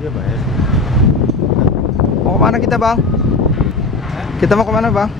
Dia bayar. Mau ke mana kita bang? Kita mau ke mana bang?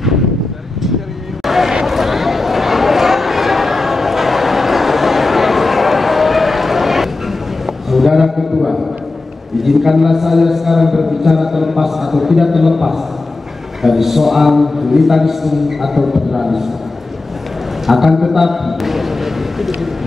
Saudara Ketua, izinkanlah saya sekarang berbicara terlepas atau tidak terlepas dari soal militarisme atau federalisme. Akan tetapi,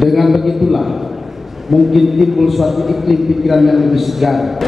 dengan begitulah mungkin timbul suatu iklim pikiran yang lebih segar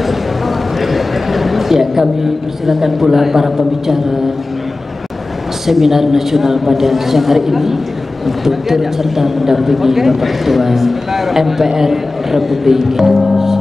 Ya, kami persilakan pula para pembicara seminar nasional pada siang hari ini untuk turut serta mendampingi Bapak Ketua MPR Republik Indonesia.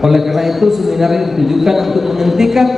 Oleh karena itu seminar ini ditujukan untuk menghentikan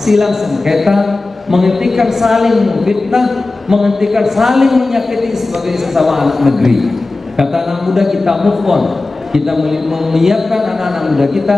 silang sengketa, menghentikan saling memfitnah, menghentikan saling menyakiti sebagai sesama anak negeri. Kata anak muda kita move on, kita menyiapkan anak-anak muda kita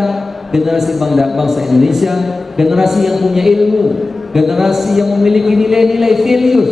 generasi bangsa, Indonesia, generasi yang punya ilmu, generasi yang memiliki nilai-nilai values,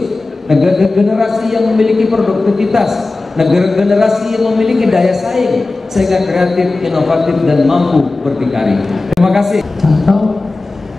generasi yang memiliki produktivitas, negara generasi yang memiliki daya saing sehingga kreatif, inovatif dan mampu berdikari. Terima kasih. atau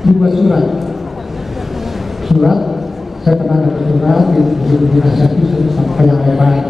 dua surat surat saya pernah dapat surat di di dinasati sampai yang lebar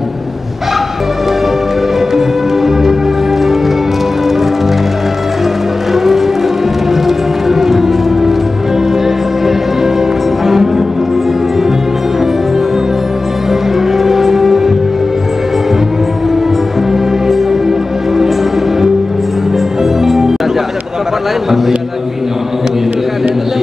Tempat lain lagi.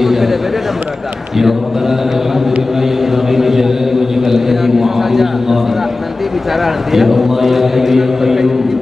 Berbeda-beda dan beragam. Ya Rabbana lakal hamdu bima yanbaghi li jalali wajhikal karim wa Saja 'azimillah. terserah nanti bicara nanti Ya ya. Allah ya Hayyu ya Qayyum. Gitu.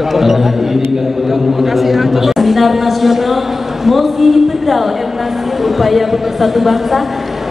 Kan Seminar nasional Mosi Tegal Emnasi Upaya Pemersatu Bangsa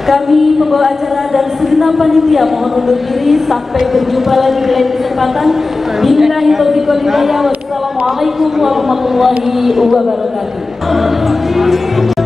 kami pembawa acara dan segenap panitia mohon undur diri sampai berjumpa lagi di lain kesempatan. Billahi taufiq wal hidayah. Wassalamualaikum warahmatullahi wabarakatuh.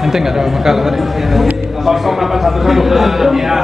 Ente nggak ada makal tadi. 0811 ya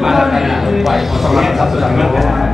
mana tanya 0811